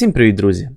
Всім привіт, друзі!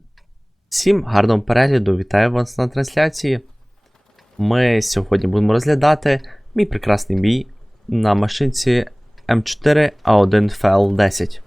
Всім гарного перегляду, вітаю вас на трансляції. Ми сьогодні будемо розглядати мій прекрасний бій на машинці М4 А1 FL10.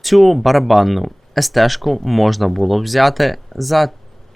Цю барабанну СТ-шку можна було взяти за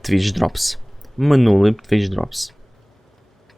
Twitch Drops. Минулий Twitch Drops.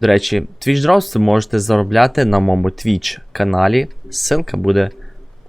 До речі, Twitch Drops ви можете заробляти на моєму Twitch каналі. Ссылка буде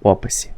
в описі.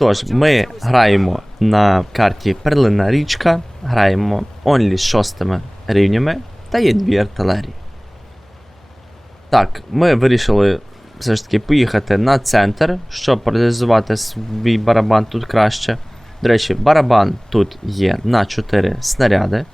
Тож, ми граємо на карті Перлина річка, граємо онлі з шостими рівнями та є дві артилерії. Так, ми вирішили все ж таки поїхати на центр, щоб реалізувати свій барабан тут краще. До речі, барабан тут є на 4 снаряди.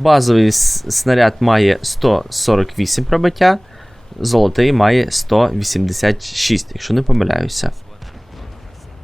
Базовий снаряд має 148 пробиття, золотий має 186, якщо не помиляюся.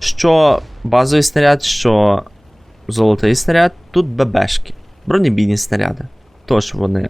Що базовий снаряд, що золотий снаряд, тут ББшки, бронебійні снаряди. Тож вони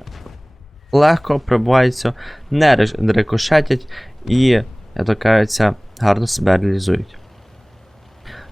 легко прибуваються, не рикошетять і, як то кажеться, гарно себе реалізують.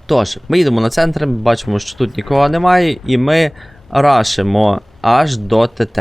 Тож, ми їдемо на центр, бачимо, що тут нікого немає, і ми рашимо аж до ТТ.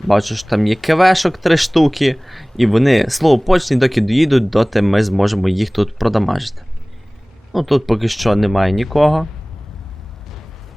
Бачу, що там є КВшок 3 штуки, і вони слоупочні, доки доїдуть, доти ми зможемо їх тут продамажити. Ну тут поки що немає нікого.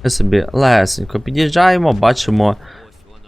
Ми собі легесенько під'їжджаємо, бачимо.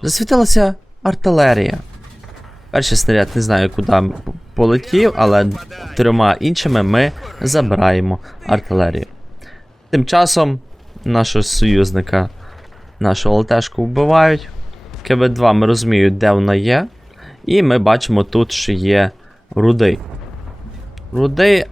Засвітилася артилерія. Перший снаряд не знаю, куди полетів, але трьома іншими ми забираємо артилерію. Тим часом нашого союзника, нашого ЛТшку вбивають. КВ-2 ми розуміємо, де вона є. І ми бачимо тут, що є рудий. Рудий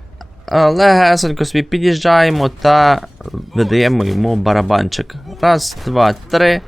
легесенько собі під'їжджаємо та видаємо йому барабанчик. Раз, два, три.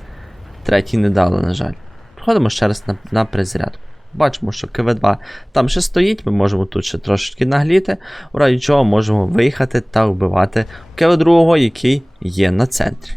Третій не дали, на жаль. Проходимо ще раз на, на перезарядку. Бачимо, що КВ2 там ще стоїть, ми можемо тут ще трошечки нагліти, у разі чого можемо виїхати та вбивати КВ2, який є на центрі.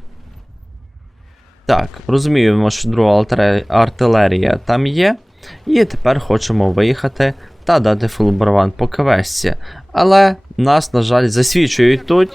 Так, розуміємо, що друга артилерія там є. І тепер хочемо виїхати та дати фулбарван по КВСці. Але нас, на жаль, засвічують тут.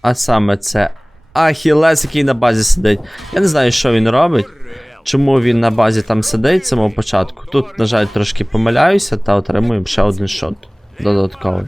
А саме це Ахілес, який на базі сидить. Я не знаю, що він робить. Чому він на базі там сидить з самого початку. Тут, на жаль, трошки помиляюся та отримуємо ще один шот додатковий.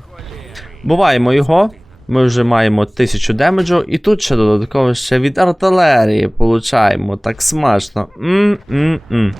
Буваємо його. Ми вже маємо 1000 демеджу, і тут ще додатково ще від артилерії получаємо. Так смачно. М-м-м.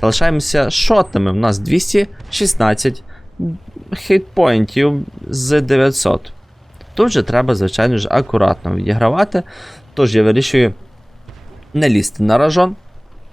Та лишаємося шотними. У нас 216 хейтпоінтів з 900. Тут же треба, звичайно ж, акуратно відігравати. Тож я вирішую не лізти на рожон,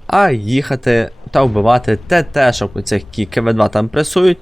а їхати та вбивати ТТ-шок у цих які КВ2 там пресують,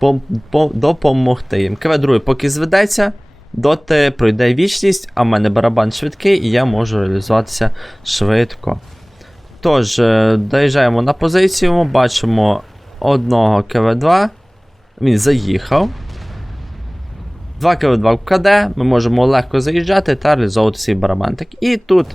пом- пом- допомогти їм. КВ2 поки зведеться, доти пройде вічність, а в мене барабан швидкий, і я можу реалізуватися швидко. Тож, е, доїжджаємо на позицію, бачимо одного КВ2. Він заїхав. 2 КВ2 в КД, ми можемо легко заїжджати та реалізовувати свій барабанчик. І тут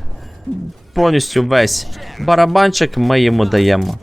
повністю весь барабанчик ми йому даємо.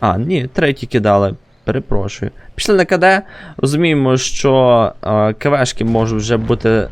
А, ні, третій кидали. Перепрошую. Пішли на КД. Розуміємо, що е, КВшки можуть вже бути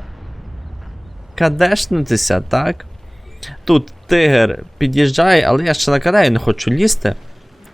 кадешнутися, так? Тут тигр під'їжджає, але я ще на КД не хочу лізти.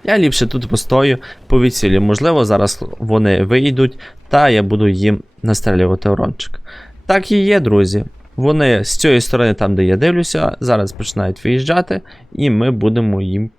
Я ліпше тут постою по весіллі. Можливо, зараз вони вийдуть, та я буду їм настрелювати урончик. Так і є, друзі. Вони з цієї сторони, там, де я дивлюся, зараз починають виїжджати, і ми будемо їм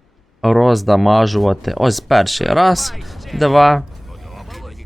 роздамажувати. Ось перший раз, два,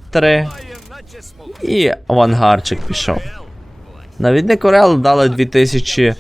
три. І авангарчик пішов. Навідник Орел дали 2000,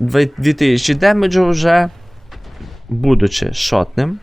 2000 демеджу вже, будучи шотним.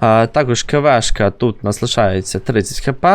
А, також КВшка тут нас лишається 30 хп,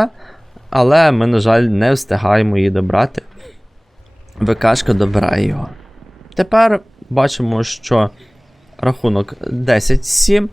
але ми, на жаль, не встигаємо її добрати. ВКшка добирає його. Тепер бачимо, що рахунок 10-7.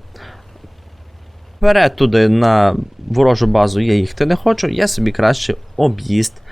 Вперед туди на ворожу базу я їхати не хочу, я собі краще об'їзд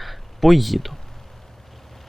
поїду.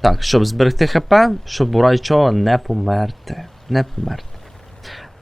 Так, щоб зберегти ХП, щоб у разі чого не померти. Не померти.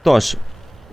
Тож,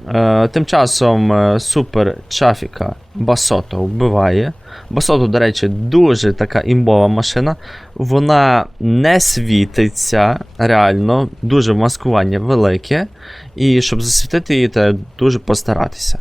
Е, тим часом е, супер Чафіка Басото вбиває. Басото, до речі, дуже така імбова машина. Вона не світиться реально, дуже маскування велике. І щоб засвітити її, треба дуже постаратися.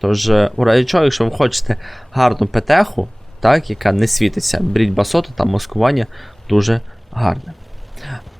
Тож, е, у разі чого, якщо ви хочете гарну петеху, так, яка не світиться, беріть басото, там маскування дуже гарне.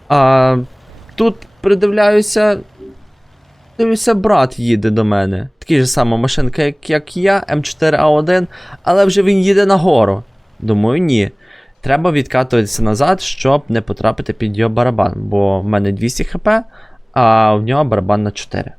А тут придивляюся. Дивлюся, брат їде до мене. Такий же сама машинка, як, як я, М4А1, але вже він їде нагору. Думаю, ні. Треба відкатуватися назад, щоб не потрапити під його барабан, бо в мене 200 хп, а в нього барабан на 4.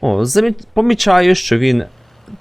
О, замі... помічаю, що він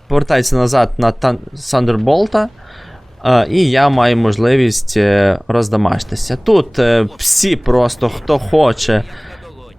повертається назад на тан... Сандерболта, і я маю можливість е, роздамажитися. Тут е, всі просто, хто хоче,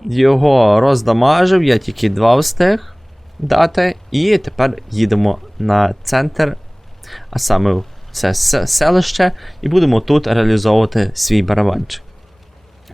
його роздамажив, я тільки два встиг дати. І тепер їдемо на центр, а саме це селище, і будемо тут реалізовувати свій барабанчик.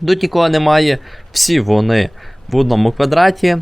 Тут нікого немає, всі вони в одному квадраті.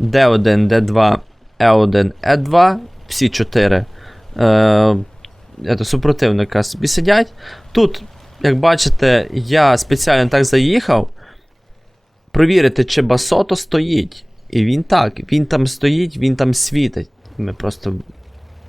D1, D2, E1, E2, всі чотири е, ето, супротивника собі сидять. Тут, як бачите, я спеціально так заїхав. Провірити, чи басото стоїть. І він так, він там стоїть, він там світить. Ми просто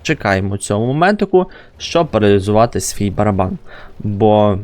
чекаємо цього моментику, щоб реалізувати свій барабан. Бо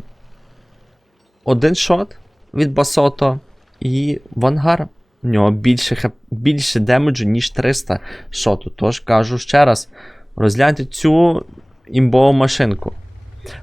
один шот від басото і вангар. У нього більше, більше демеджу, ніж 300 шоту. Тож кажу ще раз, розгляньте цю імбову машинку.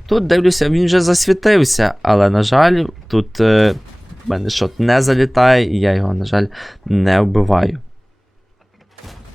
Тут дивлюся, він вже засвітився, але, на жаль, тут е, мене шот не залітає, і я його, на жаль, не вбиваю.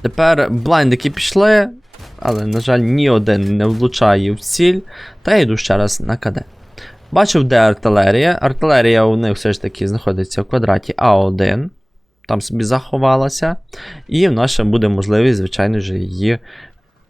Тепер блайндики пішли, але, на жаль, ні один не влучає в ціль. Та я йду ще раз на КД. Бачив, де артилерія. Артилерія у них все ж таки знаходиться в квадраті А1. Там собі заховалася. І в нас ще буде можливість, звичайно ж, її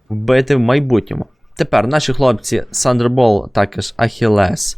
вбити в майбутньому. Тепер наші хлопці Thunderbolt, також Achilles,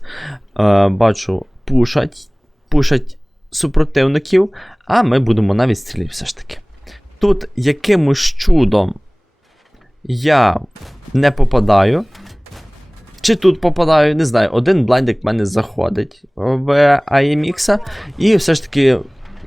е, бачу, пушать, пушать супротивників, а ми будемо на відстрілі все ж таки. Тут якимось чудом я не попадаю. Чи тут попадаю, не знаю. Один блайндик в мене заходить в IMX, і все ж таки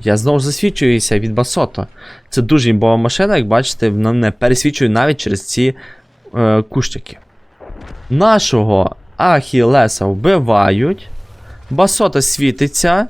я знову ж засвідчуюся від Басото. Це дуже імбова машина, як бачите, вона не пересвічує навіть через ці е, кущики. Нашого Ахілеса вбивають. Басота світиться,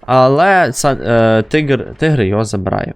але е, тигр, тигр його забирає.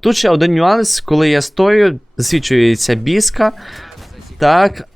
Тут ще один нюанс, коли я стою, засвічується біска. Так.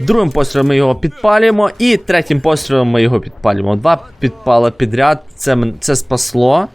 Другим пострілом ми його підпалюємо, і третім пострілом ми його підпалюємо. Два підпали підряд. Це, це спасло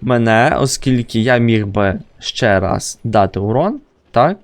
мене, оскільки я міг би ще раз дати урон. Так.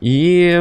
І.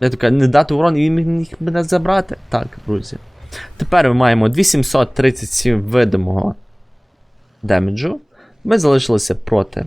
Я така, не дати урон, і він міг мене забрати. Так, друзі. Тепер ми маємо 2737 видимого демеджу. Ми залишилися проти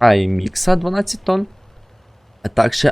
IMX 12 тонн. А також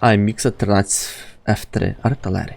IMX 13 F3 артилерії.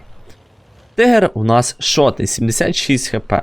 Тигр у нас шотний, 76 хп.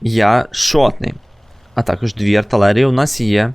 Я шотний. А також дві артилерії у нас є.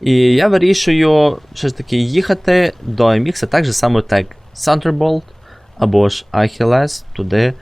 І я вирішую все ж таки їхати до IMX, так же само так Thunderbolt або ж Achilles туди.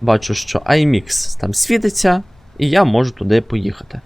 Бачу, що IMX там світиться, і я можу туди поїхати.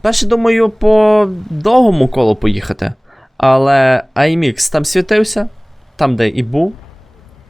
Перше, думаю, по довгому колу поїхати. Але IMX там світився, там, де і був.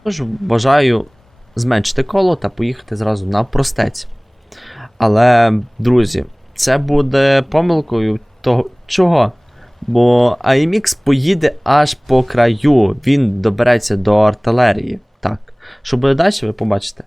Тож бажаю зменшити коло та поїхати зразу на простець. Але, друзі, це буде помилкою того чого? Бо AMX поїде аж по краю, він добереться до артилерії. Так. Що буде далі, ви побачите.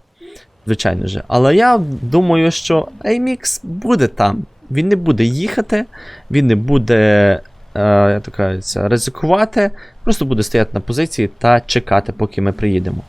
Звичайно же. Але я думаю, що AMX буде там. Він не буде їхати, він не буде як то кажеться, ризикувати, просто буде стояти на позиції та чекати, поки ми приїдемо.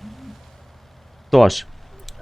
Тож,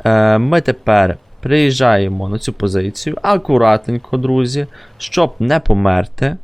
е, ми тепер приїжджаємо на цю позицію акуратненько, друзі, щоб не померти.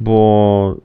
Бо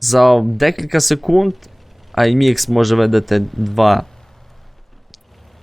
за декілька секунд IMX може видати два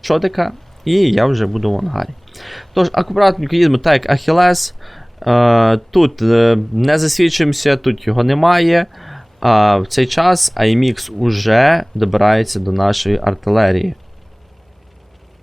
шотика, і я вже буду в ангарі. Тож, акуратненько їдемо так, як Ахілес. Е, тут е, не засвідчуємося, тут його немає. А в цей час IMX уже добирається до нашої артилерії.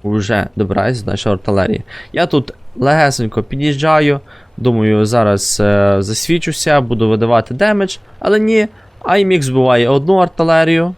Уже добирається до нашої артилерії. Я тут легесенько під'їжджаю. Думаю, зараз е, засвічуся, буду видавати демедж, але ні. IMX збиває одну артилерію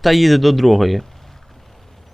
та їде до другої.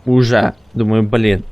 Уже. Думаю, блін.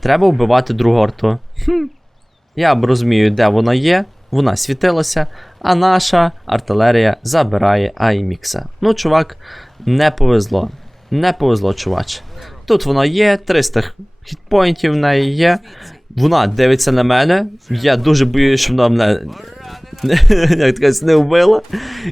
Треба вбивати другу арту. Хм. Я б розумію, де вона є. Вона світилася, а наша артилерія забирає IMX. Ну, чувак, не повезло. Не повезло, чувач. Тут вона є, 300 хітпоінтів в неї є. Вона дивиться на мене. Я дуже боюсь, що вона мене не вбила.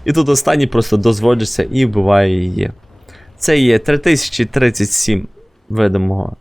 І тут останній просто дозводжується і вбиває її. Це є 3037 видимого,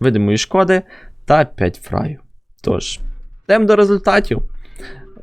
видимої шкоди та 5 фраю. Тож, йдемо до результатів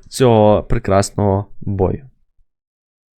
цього прекрасного бою.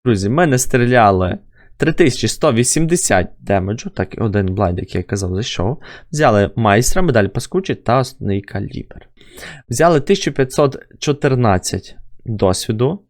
Друзі, ми не стріляли 3180 демеджу, так і один блайд, як я казав, зайшов. Взяли майстра, медаль паскучі та основний калібр. Взяли 1514 досвіду.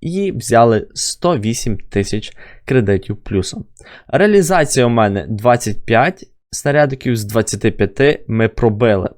І взяли 108 тисяч кредитів плюсом. Реалізація у мене 25 снарядиків з 25 ми пробили.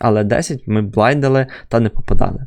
Але 10 ми блайндили та не попадали.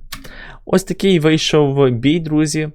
Ось такий вийшов бій, друзі.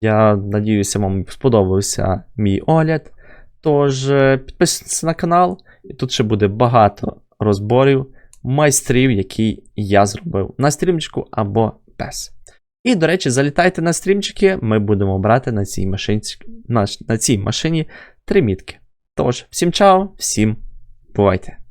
Я надіюся, вам сподобався мій огляд. Тож, е, підписуйтесь на канал, і тут ще буде багато розборів майстрів, які я зробив на стрімчику або без. І, до речі, залітайте на стрімчики, ми будемо брати на цій, машинці, на, на цій машині три мітки. Тож, всім чао, всім бувайте!